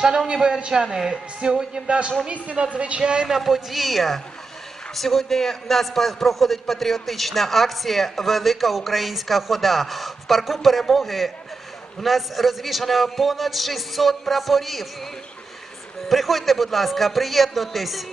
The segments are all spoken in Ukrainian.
Шановні боярчани, сьогодні в нашому місті надзвичайна подія. Сьогодні в нас проходить патріотична акція Велика Українська хода. В парку перемоги у нас розвішано понад 600 прапорів. Приходьте, будь ласка, приєднуйтесь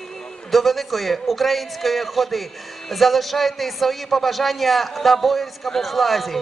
до великої української ходи. Залишайте свої побажання на боярському флазі.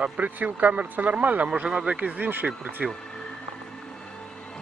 А приціл камер це нормально, може треба якийсь інший приціл.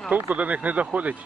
Толку до них не доходить.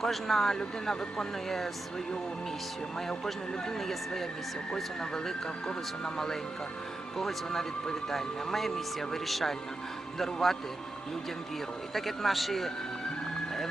Кожна людина виконує свою місію. Має у кожної людини є своя місія. У когось вона велика, у когось вона маленька, у когось вона відповідальна. Моя місія вирішальна дарувати людям віру. І так як наші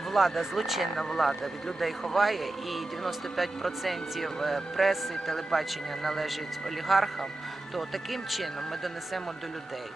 влада, злочинна влада від людей ховає, і 95% преси, телебачення належить олігархам, то таким чином ми донесемо до людей.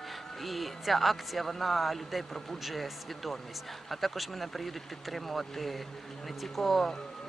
І ця акція вона людей пробуджує свідомість. А також мене приїдуть підтримувати не тільки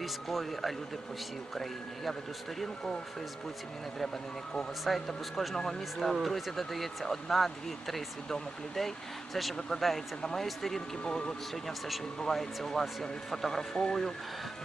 військові, а люди по всій Україні. Я веду сторінку у Фейсбуці, мені не треба ні якого сайту, бо з кожного міста в друзі додається одна, дві, три свідомих людей. Все, що викладається на моїй сторінці, бо от сьогодні все, що відбувається у вас, я відфотографовую,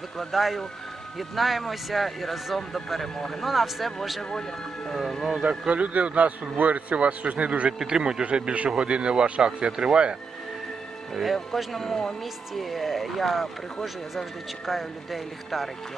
викладаю. Єднаємося і разом до перемоги. Ну на все Божа воля. Е, Ну так люди у нас тут боярці вас щось не дуже підтримують, вже більше години ваша акція триває. Е, В кожному місті я приходжу, я завжди чекаю людей ліхтариків.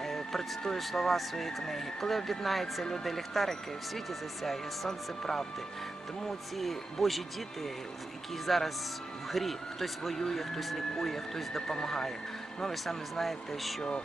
Е, Процитую слова своєї книги. Коли об'єднаються люди ліхтарики, в світі засяє сонце правди. Тому ці божі діти, які зараз в грі, хтось воює, хтось лікує, хтось допомагає. Ну ви самі знаєте, що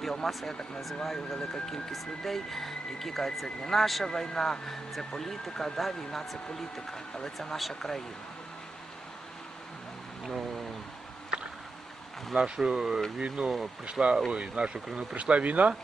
біомаса, я так називаю, велика кількість людей, які кажуть, це не наша війна, це політика. Да, війна це політика, але це наша країна. Ну, нашу війну прийшла, ой, в нашу країну прийшла війна,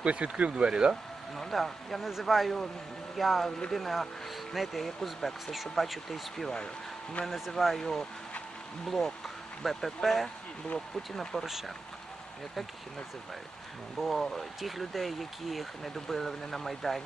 хтось відкрив двері, так? Ну так, да. я називаю, я людина, знаєте, як узбек, все, що бачу, те й співаю. Я називаю блок БПП, блок Путіна Порошенка. Я так їх і називаю. Бо тих людей, які їх не добили, вони на Майдані.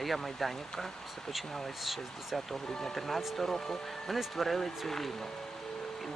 е, Я майданівка, все починалось з 60 грудня 13 року. Вони створили цю війну.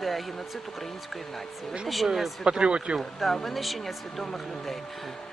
Де геноцид української нації, винищення свідомих, патріотів. Да, винищення свідомих людей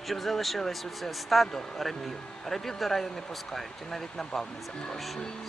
щоб залишилось оце стадо рабів. Рабів до раю не пускають і навіть на бал не запрошують.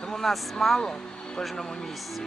Тому нас мало в кожному місці,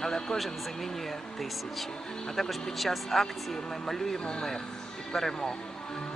але кожен замінює тисячі. А також під час акції ми малюємо мир і перемогу.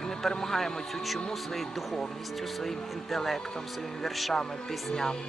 І ми перемагаємо цю чуму своєю духовністю, своїм інтелектом, своїми віршами, піснями.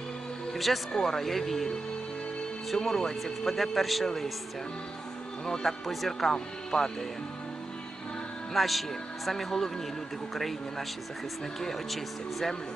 І вже скоро, я вірю, в цьому році впаде перше листя, воно так по зіркам падає наші самі головні люди в Україні, наші захисники, очистять землю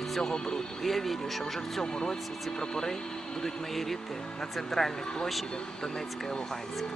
від цього бруду. І я вірю, що вже в цьому році ці прапори будуть майоріти на центральних площадях Донецька і Луганська.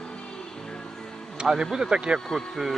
А не буде так, як от е,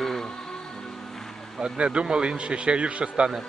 одне думали, інше ще гірше стане.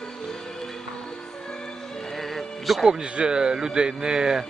Е, ще- Духовність же людей не,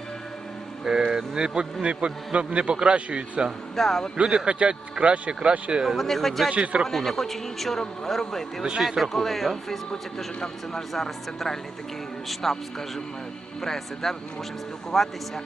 не, по- не, по- ну, не покращується. Да, от, Люди е, хочуть краще, краще вони за хочуть, чийсь вони не рахунок. хочуть нічого роб- робити. За Ви чийсь знаєте, рахунок, коли да? в Фейсбуці теж там це наш зараз центральний такий штаб, скажімо, преси, да, ми можемо спілкуватися.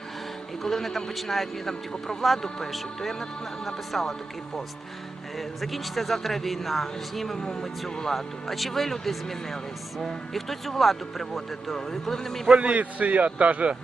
І коли вони там починають мені там тільки про владу пишуть, то я на- на- написала такий пост. Е, Закінчиться завтра війна, знімемо ми цю владу. А чи ви люди змінились? Ну, І хто цю владу приводить до? І коли вони мені приходять- Поліція та же,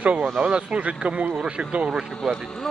що вона? Вона служить кому гроші, хто гроші платить. Ну,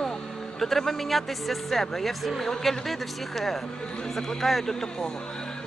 то треба мінятися з себе. Я всім, от я людей до всіх е, закликаю до такого.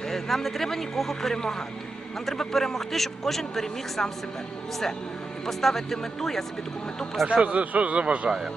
Е, Нам не треба нікого перемагати. Нам треба перемогти, щоб кожен переміг сам себе. Все. І поставити мету, я собі таку мету А що, за- що заважає?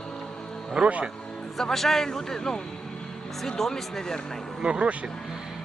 Гроші? Заважає люди, ну, свідомість, мабуть, Ну гроші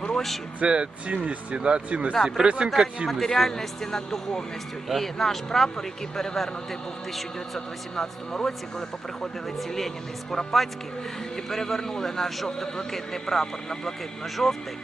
гроші. це цінності, да, цінності, Да, Пересінка цінності. матеріальності над духовністю. Так. І наш прапор, який перевернутий був в 1918 році, коли поприходили ці Леніни і Скоропадські і перевернули наш жовто-блакитний прапор на блакитно-жовтий.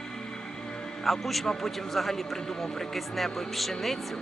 А Кучма потім взагалі придумав про якесь небо і пшеницю.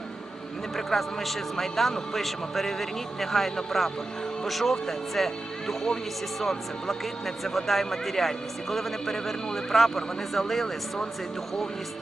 Вони прекрасно, ми ще з Майдану пишемо, переверніть негайно прапор. Бо жовте це духовність і сонце, блакитне це вода і матеріальність. І коли вони перевернули прапор, вони залили сонце і духовність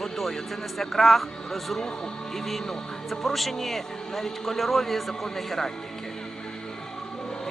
водою. Це несе крах, розруху і війну. Це порушені навіть кольорові закони геральдики.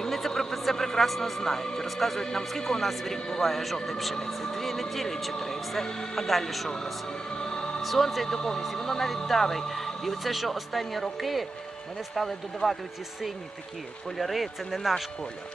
І вони це, це прекрасно знають. Розказують нам, скільки у нас в рік буває жовтої пшениці. Дві неділі чи три, і все. А далі що у нас є? Сонце і духовність, і воно навіть давить. І оце, що останні роки вони стали додавати оці сині такі кольори, це не наш колір.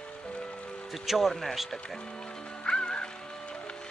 Це чорне аж таке.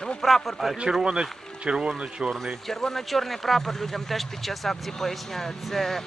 Тому прапор А червоно, червоно-чорний. Червоно-чорний прапор людям теж під час акції поясняють. Це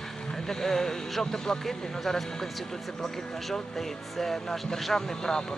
е, е, жовто-блакитний, ну зараз по конституції блакитно-жовтий, це наш державний прапор.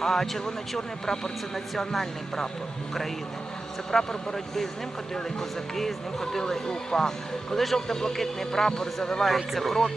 А червоно-чорний прапор це національний прапор України. Це прапор боротьби. З ним ходили і козаки, з ним ходили і УПА. Коли жовто-блакитний прапор заливається кров,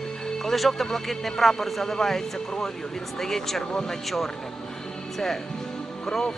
коли жовто-блакитний прапор заливається кров'ю, він стає червоно-чорним. Це кров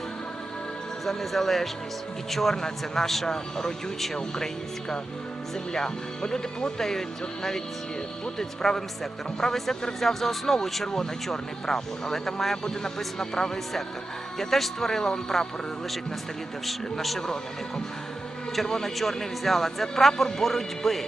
за незалежність. І чорна це наша родюча українська земля. Бо люди плутають, от навіть е, плутають з правим сектором. Правий сектор взяв за основу червоно-чорний прапор, але там має бути написано правий сектор. Я теж створила он прапор, лежить на столі де на шевроні, червоно-чорний взяла. Це прапор боротьби.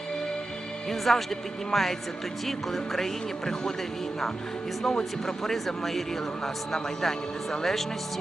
Він завжди піднімається тоді, коли в країні приходить війна. І знову ці прапори замайоріли у нас на Майдані Незалежності.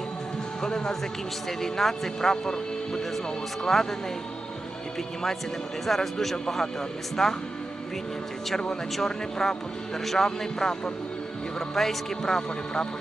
Коли в нас закінчиться війна, цей прапор буде знову складений і підніматися не буде. Зараз дуже в багато містах підняті червоно-чорний прапор, державний прапор, європейський прапор і прапор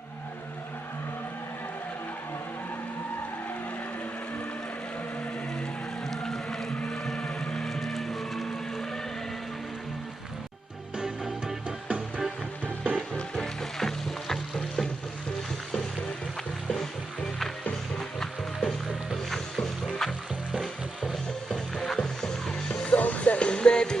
Небі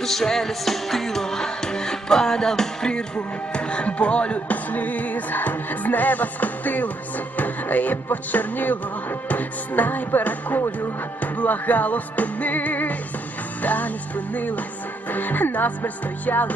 вже не світило, падав в прірву болю і сліз, з неба скотилось і почерніло, снайпера кулю благало спинись, та не спинилась, насмерть стояли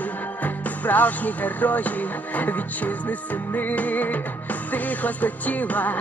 справжні герої, вітчизни сини, тихо злетіла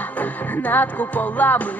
над куполами,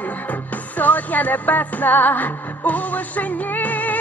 сотня небесна у вишині.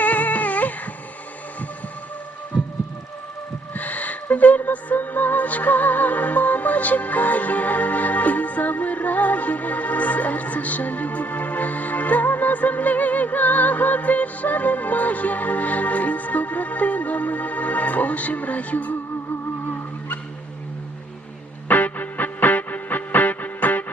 Вірна синочка, мама чекає і замирає серце жалю. Та на землі його більше немає. Він з побратимами в Божім раю.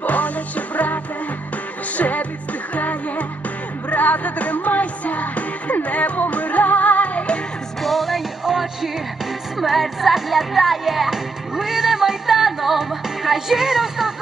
Боляче, брате, шепіт стихає, брате, заглядає, лине майданом, країну вставай,